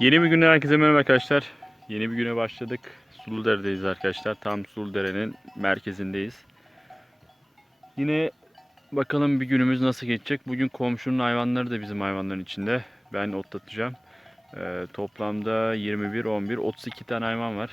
Yeni bir günden herkese merhaba arkadaşlar. Yeni bir güne başladık. Suludere'deyiz arkadaşlar. Tam Suludere'nin merkezindeyiz. Yine bakalım bir günümüz nasıl geçecek. Bugün komşunun hayvanları da bizim hayvanların içinde. Ben otlatacağım. Ee, toplamda 21, 11, 32 tane hayvan var.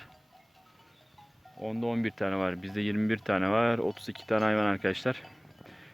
Onda 11 tane var. Bizde 21 tane var. 32 tane hayvan arkadaşlar.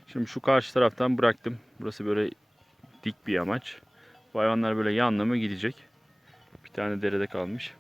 Şimdi şu karşı taraftan bıraktım. Burası böyle dik bir yamaç. Bu hayvanlar böyle yanına mı gidecek? Bir tane derede kalmış.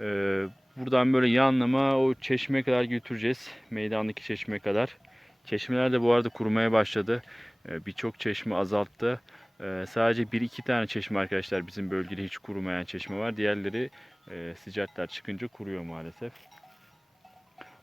Ee, buradan böyle yanlama o çeşmeye kadar götüreceğiz. Meydandaki çeşmeye kadar. Çeşmeler de bu arada kurumaya başladı. Ee, Birçok çeşme azalttı. Ee, sadece bir iki tane çeşme arkadaşlar bizim bölgede hiç kurumayan çeşme var. Diğerleri e, sıcaklar çıkınca kuruyor maalesef.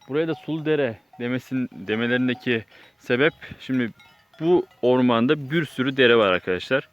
Buraya da Suldere demesin demelerindeki sebep şimdi bu ormanda bir sürü dere var arkadaşlar.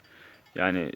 Yani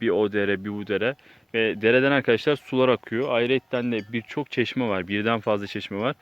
bir o dere bir bu dere ve dereden arkadaşlar sular akıyor. Ayrıca de birçok çeşme var. Birden fazla çeşme var.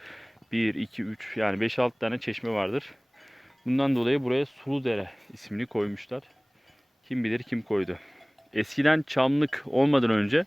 1, 2, 3 yani 5-6 tane çeşme vardır. Bundan dolayı buraya Suludere ismini koymuşlar. Kim bilir kim koydu. Eskiden çamlık olmadan önce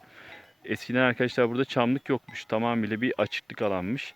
eskiden arkadaşlar burada çamlık yokmuş. Tamamıyla bir açıklık alanmış.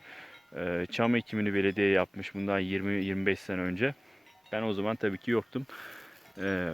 Ee, Çam ekimini belediye yapmış bundan 20-25 sene önce. Ben o zaman tabii ki yoktum. Ee,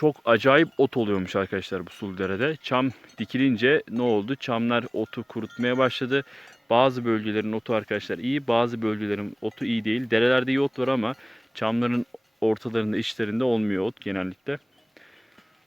çok acayip ot oluyormuş arkadaşlar bu Suludere'de. Çam dikilince ne oldu? Çamlar otu kurutmaya başladı. Bazı bölgelerin otu arkadaşlar iyi, bazı bölgelerin otu iyi değil. Derelerde iyi ot var ama çamların ortalarında, içlerinde olmuyor ot genellikle.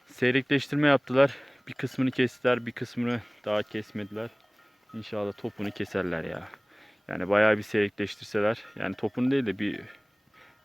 Seyrekleştirme yaptılar. Bir kısmını kestiler, bir kısmını daha kesmediler. İnşallah topunu keserler ya. Yani bayağı bir seyrekleştirseler. Yani topunu değil de bir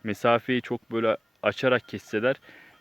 mesafeyi çok böyle açarak kesseler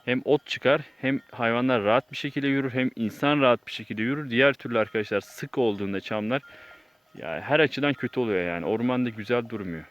hem ot çıkar hem hayvanlar rahat bir şekilde yürür hem insan rahat bir şekilde yürür. Diğer türlü arkadaşlar sık olduğunda çamlar yani her açıdan kötü oluyor yani. Ormanda güzel durmuyor.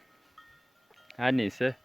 Her neyse.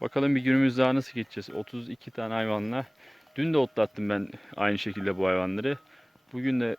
Bakalım bir günümüz daha nasıl geçeceğiz. 32 tane hayvanla. Dün de otlattım ben aynı şekilde bu hayvanları. Bugün de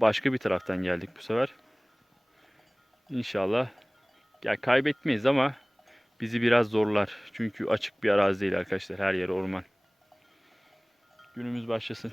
başka bir taraftan geldik bu sefer. İnşallah ya kaybetmeyiz ama bizi biraz zorlar. Çünkü açık bir arazi değil arkadaşlar. Her yer orman. Günümüz başlasın.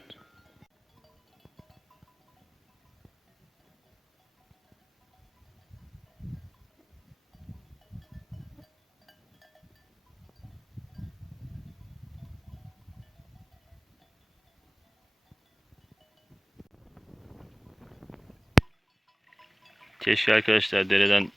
Keşke arkadaşlar dereden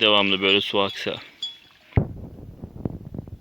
devamlı böyle su aksa.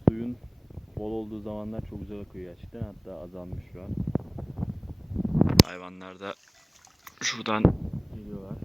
Suyun bol olduğu zamanlar çok güzel akıyor gerçekten. Hatta azalmış şu an. Hayvanlar da şuradan geliyorlar.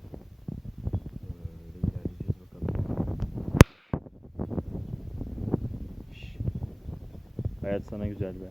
Hayat sana güzel be.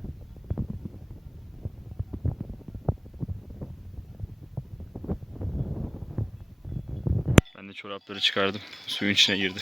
Ben de çorapları çıkardım. Suyun içine girdim.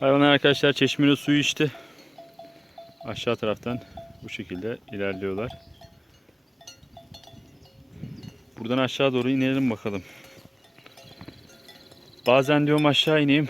Hayvanlar arkadaşlar çeşmenin suyu içti. Aşağı taraftan bu şekilde ilerliyorlar. Buradan aşağı doğru inelim bakalım. Bazen diyorum aşağı ineyim.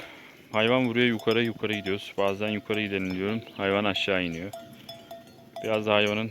Hayvan vuruyor yukarı yukarı gidiyoruz. Bazen yukarı gidelim diyorum. Hayvan aşağı iniyor. Biraz da hayvanın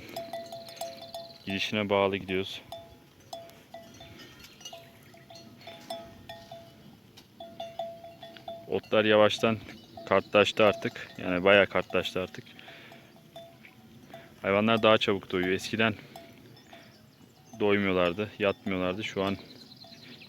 gidişine bağlı gidiyoruz. Otlar yavaştan kartlaştı artık. Yani bayağı kartlaştı artık. Hayvanlar daha çabuk doyuyor. Eskiden doymuyorlardı, yatmıyorlardı. Şu an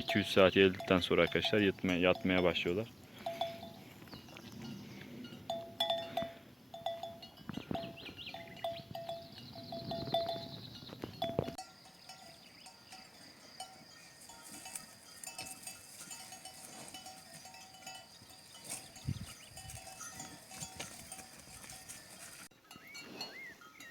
2-3 saat geldikten sonra arkadaşlar yatmaya, yatmaya başlıyorlar.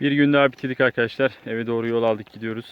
Bir gün daha bitirdik arkadaşlar. Eve doğru yol aldık gidiyoruz.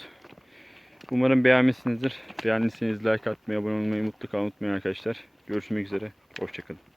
Umarım beğenmişsinizdir. Beğendiyseniz like atmayı, abone olmayı mutlaka unutmayın arkadaşlar. Görüşmek üzere. Hoşçakalın.